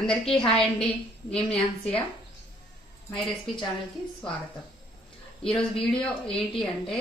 అందరికీ హాయ్ అండి. నేను న్యాన్సియా మై రెసిపీ ఛానల్కి స్వాగతం. ఈరోజు వీడియో ఏంటి అంటే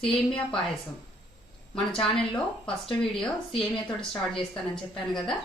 సేమియా పాయసం. మన ఛానల్లో ఫస్ట్ వీడియో సేమియాతో స్టార్ట్ చేస్తానని చెప్పాను కదా.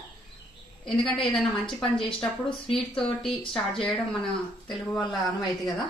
ఎందుకంటే ఏదైనా మంచి పని చేసేటప్పుడు స్వీట్ తోటి స్టార్ట్ చేయడం మన తెలుగు వాళ్ళ అనువైతే కదా.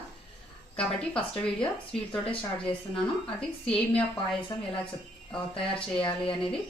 కాబట్టి ఫస్ట్ వీడియో స్వీట్ తోటే స్టార్ట్ చేస్తున్నాను. అది సేమియా పాయసం ఎలా తయారు చేయాలి అనేది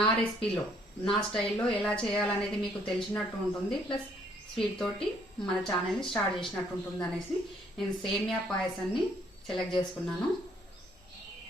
నా రెసిపీలో. నా స్టైల్లో ఎలా చేయాలనేది మీకు తెలిసినట్టు ఉంటుంది ప్లస్ స్వీట్ తోటి మన ఛానల్ని స్టార్ట్ చేసినట్టు ఉంటుంది అనేసి నేను సేమియా పాయసాన్ని సెలెక్ట్ చేసుకున్నాను.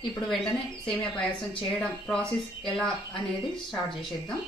ఇప్పుడు వెంటనే సేమియా పాయసం చేయడం ప్రాసెస్ ఎలా అనేది స్టార్ట్ చేసేద్దాం.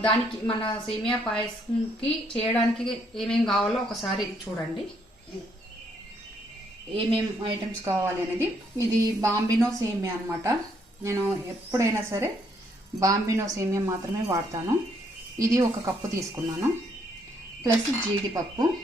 దానికి మన సేమియా పాయసంకి చేయడానికి ఏమేం కావాలో ఒకసారి చూడండి. ఏమేం ఐటమ్స్ కావాలి అనేది. ఇది బాంబినో సేమియా అనమాట నేను ఎప్పుడైనా సరే బాంబినో సేమియా మాత్రమే వాడతాను. ఇది ఒక కప్పు తీసుకున్నాను. ప్లస్ జీడిపప్పు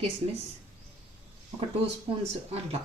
కిస్మిస్. ఒక టూ స్పూన్స్ అట్లా.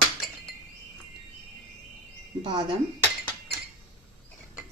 బాదం.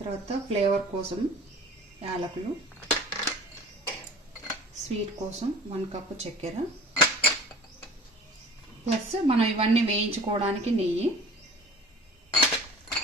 తర్వాత ఫ్లేవర్ కోసం యాలకులు. స్వీట్ కోసం వన్ కప్పు చక్కెర. ప్లస్ మనం ఇవన్నీ వేయించుకోవడానికి నెయ్యి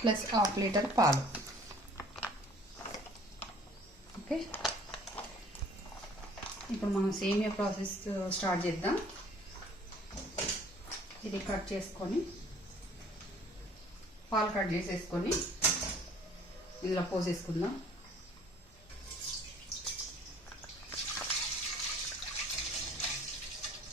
ప్లస్ హాఫ్ లీటర్ పాలు. ఓకే? ఇప్పుడు మనం సేమియా ప్రాసెస్ స్టార్ట్ చేద్దాం. ఇది కట్ చేసుకొని పాలు కట్ చేసేసుకొని ఇందులో పోసేసుకుందాం.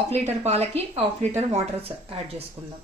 హాఫ్ లీటర్ పాలకి హాఫ్ లీటర్ వాటర్ యాడ్ చేసుకుందాం.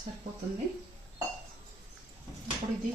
సరిపోతుంది. ఇప్పుడు ఇది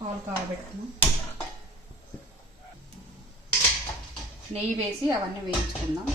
పాలు కాగబెట్టుకున్నాం. నెయ్యి వేసి అవన్నీ వేయించుకుందాం.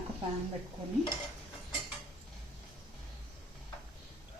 ఒక ప్యాన్ పెట్టుకొని.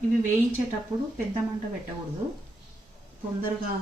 ఇవి వేయించేటప్పుడు పెద్ద మంట పెట్టకూడదు. తొందరగా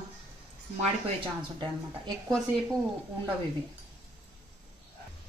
మాడిపోయే ఛాన్స్ ఉంటాయి అనమాట ఎక్కువసేపు ఉండవు ఇవి.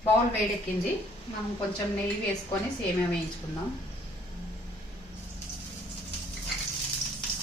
బౌల్ వేడెక్కింది. మనం కొంచెం నెయ్యి వేసుకొని సేమియా వేయించుకుందాం.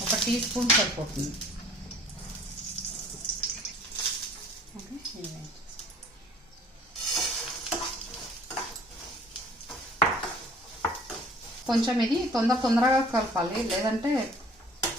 ఒక టీ స్పూన్ సరిపోతుంది. కొంచెం ఇది తొందర తొందరగా కలపాలి. లేదంటే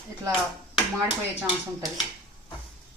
ఇట్లా మాడిపోయే ఛాన్స్ ఉంటుంది.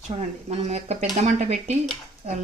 చూడండి మనం యొక్క పెద్ద మంట పెట్టి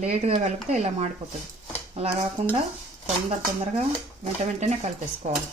లేటుగా కలిపితే ఇలా మాడిపోతుంది. అలా కాకుండా తొందర తొందరగా వెంట వెంటనే కలిపేసుకోవాలి.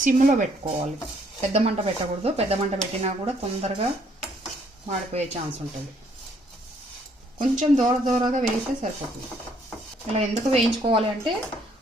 సిమ్లో పెట్టుకోవాలి. పెద్ద మంట పెట్టకూడదు. పెద్ద మంట పెట్టినా కూడా తొందరగా మాడిపోయే ఛాన్స్ ఉంటుంది. కొంచెం దూర దూరగా వేస్తే సరిపోతుంది. ఇలా ఎందుకు వేయించుకోవాలి అంటే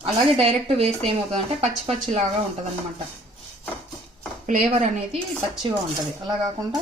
అలాగే డైరెక్ట్ వేస్తే ఏమవుతుందంటే పచ్చి పచ్చిలాగా ఉంటుంది అనమాట ఫ్లేవర్ అనేది పచ్చిగా ఉంటుంది. అలా కాకుండా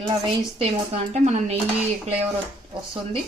ఇలా వేయిస్తే ఏమవుతుందంటే మనం నెయ్యి ఫ్లేవర్ వస్తుంది.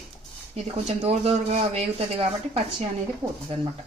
ఇది కొంచెం దూర దూరగా వేగుతుంది కాబట్టి పచ్చి అనేది పోతుంది అనమాట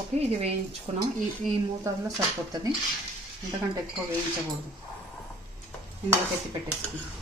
ఓకే ఇది వేయించుకున్నాం. ఈ ఈ మోతాదులో సరిపోతుంది. ఎంతకంటే ఎక్కువ వేయించకూడదు. ఇందులో ఎత్తి పెట్టేసుకున్నాం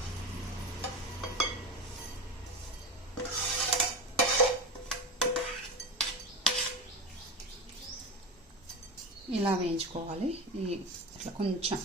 ఇలా వేయించుకోవాలి. ఈ ఇట్లా కొంచెం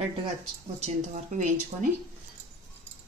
రెడ్గా వచ్చేంత వరకు వేయించుకొని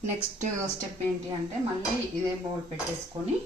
నెక్స్ట్ స్టెప్ ఏంటి అంటే మళ్ళీ ఇదే బౌల్ పెట్టేసుకొని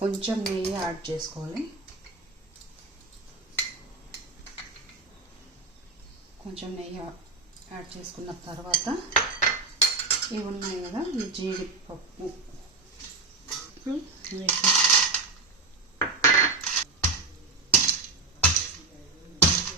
కొంచెం నెయ్యి యాడ్ చేసుకోవాలి. కొంచెం నెయ్యి యాడ్ చేసుకున్న తర్వాత ఇవి ఉన్నాయి కదా జీడిపప్పు.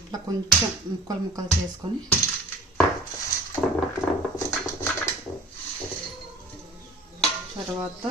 ఇట్లా కొంచెం ముక్కలు ముక్కలు చేసుకొని తర్వాత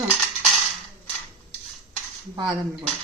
బాదం కూడా.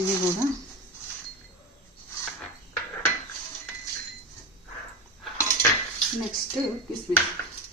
ఇవి కూడా నెక్స్ట్ కిస్మిస్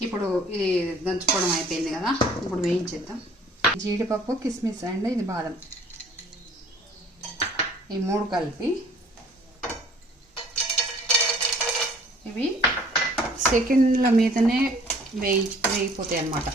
ఇప్పుడు ఇది దంచుకోవడం అయిపోయింది కదా ఇప్పుడు వేయించేద్దాం. జీడిపప్పు కిస్మిస్ అండ్ ఇది బాదం. ఈ మూడు కలిపి ఇవి సెకండ్ల మీదనే వేయి వేయిపోతాయి అన్నమాట.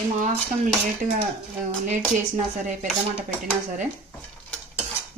ఏమాత్రం లేట్గా లేటుగా లేట్ చేసినా సరే పెద్ద మంట పెట్టినా సరే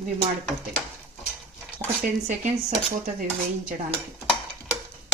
ఇవి మాడిపోతాయి. ఒక టెన్ సెకండ్స్ సరిపోతుంది ఇవి వేయించడానికి.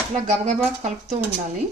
ఇట్లా గబగబా కలుపుతూ ఉండాలి.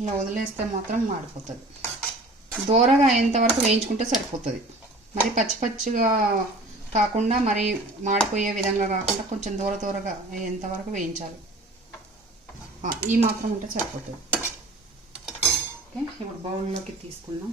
ఇలా వదిలేస్తే మాత్రం మాడిపోతుంది. దూరగా అయ్యేంతవరకు వేయించుకుంటే సరిపోతుంది. మరి పచ్చి పచ్చిగా కాకుండా మరి మాడిపోయే విధంగా కాకుండా కొంచెం దూర దూరగా అయ్యేంతవరకు వేయించాలి. ఈ మాత్రం ఉంటే సరిపోతుంది. ఓకే ఇప్పుడు బౌల్లోకి తీసుకుందాం.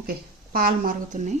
ఓకే పాలు మరుగుతున్నాయి.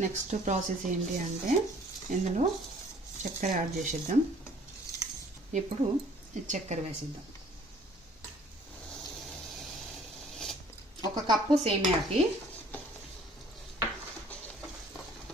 నెక్స్ట్ ప్రాసెస్ ఏంటి అంటే ఇందులో చక్కెర యాడ్ చేసేద్దాం. ఇప్పుడు ఈ చక్కెర వేసిద్దాం. ఒక కప్పు సేమియాకి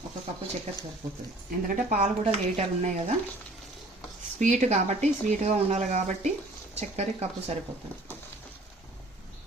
ఒక కప్పు చక్కెర సరిపోతుంది. ఎందుకంటే పాలు కూడా లేటర్ ఉన్నాయి కదా. స్వీట్ కాబట్టి స్వీట్గా ఉండాలి కాబట్టి చక్కెర కప్పు సరిపోతుంది.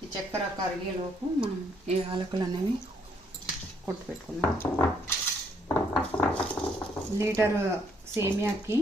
ఈ చక్కెర కరిగేలోపు మనం ఈ ఆలకలు అనేవి కొట్టు పెట్టుకున్నాం లీటర్ సేమియాకి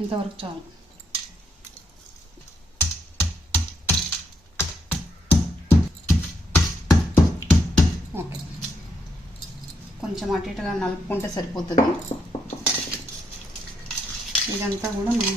ఇంతవరకు చాలు. ఓకే. కొంచెం అటు ఇటుగా నలుపుకుంటే సరిపోతుంది. ఇదంతా కూడా మనం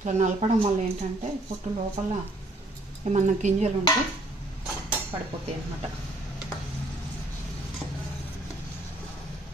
ఇట్లా నలపడం వల్ల ఏంటంటే పొట్టు లోపల ఏమన్నా గింజలు ఉంటే పడిపోతాయి అన్నమాట.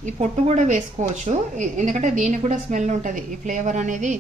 ఈ పొట్టు కూడా వేసుకోవచ్చు. ఎందుకంటే దీనికి కూడా స్మెల్ ఉంటుంది. ఈ ఫ్లేవర్ అనేది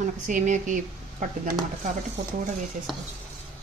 మనకు సేమియాకి పట్టుద్ది అనమాట కాబట్టి పొట్టు కూడా వేసేసుకోవచ్చు.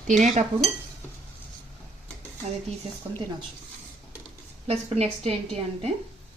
తినేటప్పుడు అది తీసేసుకొని తినొచ్చు. ప్లస్ ఇప్పుడు నెక్స్ట్ ఏంటి అంటే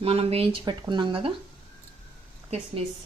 మనం వేయించి పెట్టుకున్నాం కదా కిస్మిస్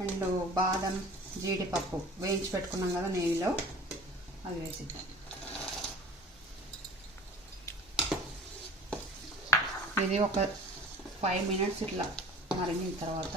అండ్ బాదం జీడిపప్పు వేయించి పెట్టుకున్నాం కదా నెయ్యిలో. అది వేసిద్దాం. ఇది ఒక ఫైవ్ మినిట్స్ ఇట్లా మరిగిన తర్వాత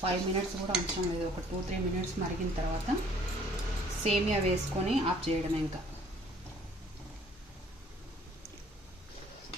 ఫైవ్ మినిట్స్ కూడా అవసరం లేదు. ఒక టూ త్రీ మినిట్స్ మరిగిన తర్వాత సేమియా వేసుకొని ఆఫ్ చేయడం ఇంకా.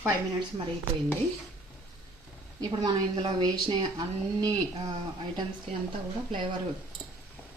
ఫైవ్ మినిట్స్ మరిగిపోయింది. ఇప్పుడు మనం ఇందులో వేసిన అన్ని ఐటమ్స్కి అంతా కూడా ఫ్లేవర్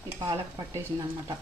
ఈ పాలకు పట్టేసిందనమాట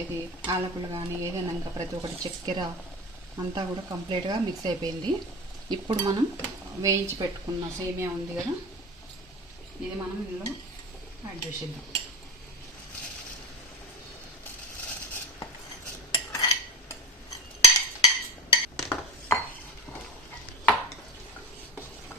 ఏది ఆలకులు కానీ ఏదైనా ఇంకా ప్రతి ఒక్కటి చక్కెర అంతా కూడా కంప్లీట్గా మిక్స్ అయిపోయింది. ఇప్పుడు మనం వేయించి పెట్టుకున్న సేమియా ఉంది కదా ఇది మనం ఇందులో యాడ్ చేసేద్దాం.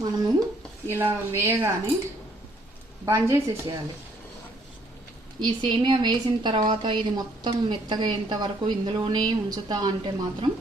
మనము ఇలా వేయగానే బంద్ చేసేసేయాలి. ఈ సేమియా వేసిన తర్వాత ఇది మొత్తం మెత్తగా అయ్యేంత వరకు ఇందులోనే ఉంచుతా అంటే మాత్రం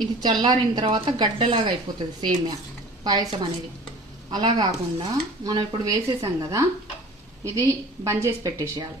ఇది చల్లారిన తర్వాత గడ్డలాగా అయిపోతుంది సేమియా పాయసం అనేది. అలా కాకుండా మనం ఇప్పుడు వేసేసాం కదా ఇది బంద్ చేసి పెట్టేసేయాలి.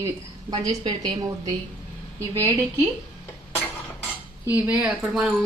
ఇవి బంద్ చేసి పెడితే ఏమవుద్ది? ఈ వేడికి ఈ వే ఇప్పుడు మనం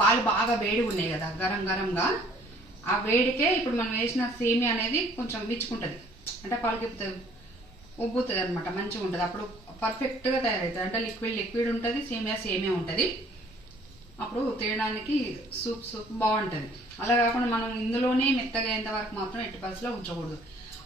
పాలు బాగా వేడి ఉన్నాయి కదా గరం గరంగా. ఆ వేడికే ఇప్పుడు మనం వేసిన సేమి అనేది కొంచెం విచ్చుకుంటుంది అంటే పాలకి ఉబ్బుతుంది అనమాట మంచిగా ఉంటుంది. అప్పుడు పర్ఫెక్ట్గా తయారవుతుంది. అంటే లిక్విడ్ లిక్విడ్ ఉంటుంది సేమియా సేమియా ఉంటుంది. అప్పుడు తినడానికి సూప్ సూప్ బాగుంటుంది. అలా కాకుండా మనం ఇందులోనే మెత్తగా అయ్యేంత వరకు మాత్రం ఎట్టి పరిస్థితిలో ఉంచకూడదు.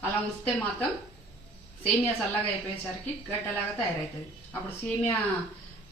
అలా ఉంచితే మాత్రం సేమియా చల్లగా అయిపోయేసరికి గడ్డలాగా తయారవుతుంది. అప్పుడు సేమియా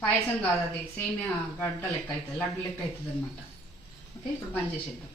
పాయసం కాదు అది. సేమియా గడ్డ లెక్క అవుతుంది లడ్డు లెక్క అవుతుంది అనమాట ఓకే? ఇప్పుడు బంద్ చేసేద్దాం.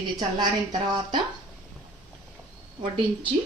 ఇది చల్లారిన తర్వాత వడ్డించి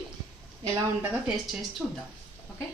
ఎలా ఉంటుందో టేస్ట్ చేసి చూద్దాం. ఓకే?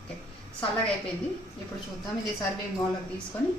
ఓకే. చల్లగా అయిపోయింది. ఇప్పుడు చూద్దాం. ఇది సర్వింగ్ బౌల్లోకి తీసుకొని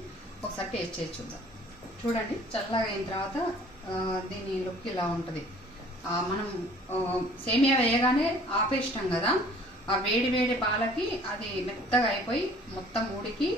ఒకసారి టేస్ట్ చేసి చూద్దాం. చూడండి. చల్లగా అయిన తర్వాత దీని లుక్ ఇలా ఉంటుంది. మనం సేమియా వేయగానే ఆపేసినాం కదా ఆ వేడి వేడి పాలకి అది మెత్తగా అయిపోయి మొత్తం ఉడికి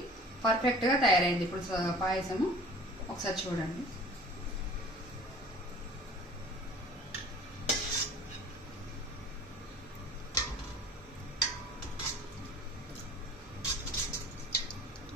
పర్ఫెక్ట్గా తయారైంది. ఇప్పుడు పాయసము. ఒకసారి చూడండి.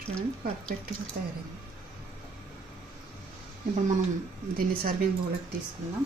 చూడండి పర్ఫెక్ట్గా తయారైంది. ఇప్పుడు మనం దీన్ని సర్వింగ్ బౌల్కి తీసుకుందాం.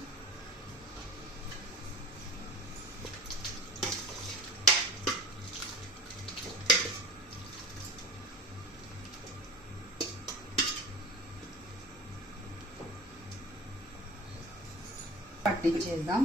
పట్టించేద్దాం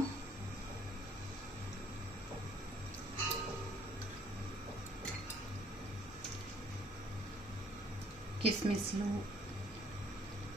కిస్మిస్లు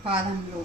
బాదంలు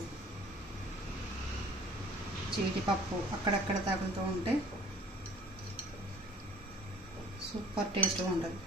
జీడిపప్పు అక్కడక్కడ తగులుతూ ఉంటే సూపర్ టేస్ట్గా ఉండదు.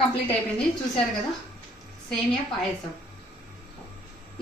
కంప్లీట్ అయిపోయింది. చూశారు కదా? సేమియా పాయసం.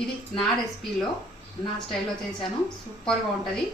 ఇది నా రెసిపీలో నా స్టైల్లో చేశాను. సూపర్గా ఉంటుంది.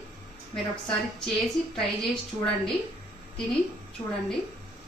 మీరు ఒకసారి చేసి ట్రై చేసి చూడండి. తిని చూడండి.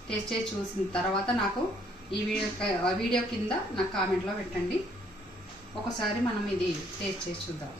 టేస్ట్ చేసి చూసిన తర్వాత నాకు ఈ వీడియో ఆ వీడియో కింద నాకు కామెంట్లో పెట్టండి. ఒకసారి మనం ఇది టేస్ట్ చేసి చూద్దాం.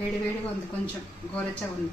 వేడి వేడిగా ఉంది కొంచెం గోరెచ్చగా ఉంది.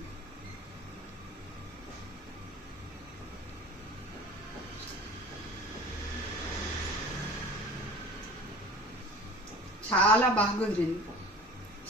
చాలా బాగా కుదిరింది.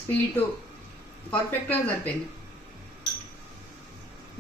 స్వీటు పర్ఫెక్ట్గా సరిపోయింది.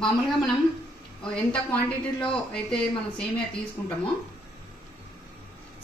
మామూలుగా మనం ఎంత క్వాంటిటీలో అయితే మనం సేమియా తీసుకుంటామో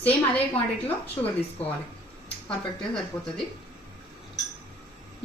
సేమ్ అదే క్వాంటిటీలో షుగర్ తీసుకోవాలి. పర్ఫెక్ట్గా సరిపోతుంది.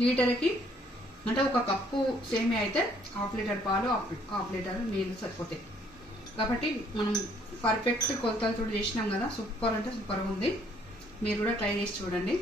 లీటర్కి అంటే ఒక కప్పు సేమియా అయితే హాఫ్ లీటర్ పాలు హాఫ్ హాఫ్ లీటర్ నీళ్ళు సరిపోతాయి. కాబట్టి మనం పర్ఫెక్ట్ కొలతలతో చేసినాం కదా సూపర్ అంటే సూపర్గా ఉంది. మీరు కూడా ట్రై చేసి చూడండి.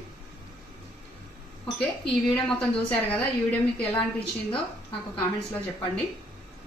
ఓకే ఈ వీడియో మొత్తం చూశారు కదా ఈ వీడియో మీకు ఎలా అనిపించిందో నాకు కామెంట్స్లో చెప్పండి.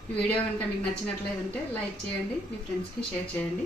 ఈ వీడియో కనుక మీకు నచ్చినట్లేదంటే లైక్ చేయండి మీ ఫ్రెండ్స్కి షేర్ చేయండి.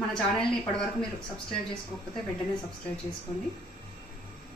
మన ఛానల్ని ఇప్పటివరకు మీరు సబ్స్క్రైబ్ చేసుకోకపోతే వెంటనే సబ్స్క్రైబ్ చేసుకోండి.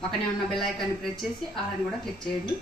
పక్కనే ఉన్న బెల్ ఐకాన్ని ప్రెస్ చేసి అలాని కూడా క్లిక్ చేయండి.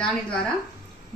దాని ద్వారా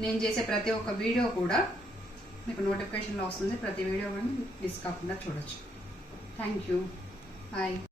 నేను చేసే ప్రతి ఒక్క వీడియో కూడా మీకు నోటిఫికేషన్లో వస్తుంది. ప్రతి వీడియో కూడా మిస్ కాకుండా చూడొచ్చు. Thank you Hi.